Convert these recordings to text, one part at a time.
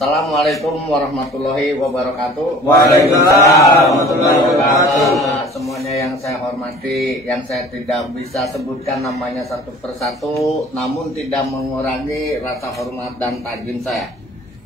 Assalamualaikum warahmatullahi wabarakatuh. Waalaikumsalam warahmatullahi wabarakatuh. Ah, Semuanya yang saya hormati, yang saya tidak bisa sebutkan namanya satu persatu, namun tidak mengurangi rasa hormat dan tajim saya.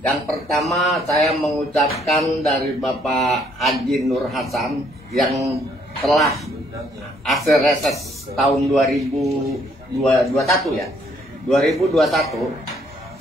Yang pertama saya mengucapkan dari Bapak Haji Nur Hasan yang telah hasil reses tahun 2021 ya 2021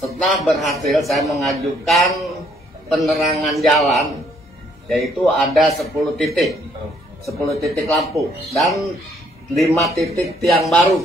setelah berhasil saya mengajukan penerangan jalan yaitu ada 10 titik. 10 titik lampu dan 5 titik tiang baru.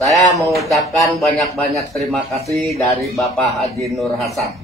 Saya mengucapkan banyak-banyak terima kasih dari Bapak Haji Nur Hasan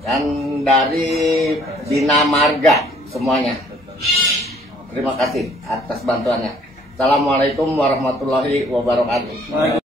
dan dari Bina Marga semuanya. Terima kasih atas bantuannya. Assalamualaikum warahmatullahi wabarakatuh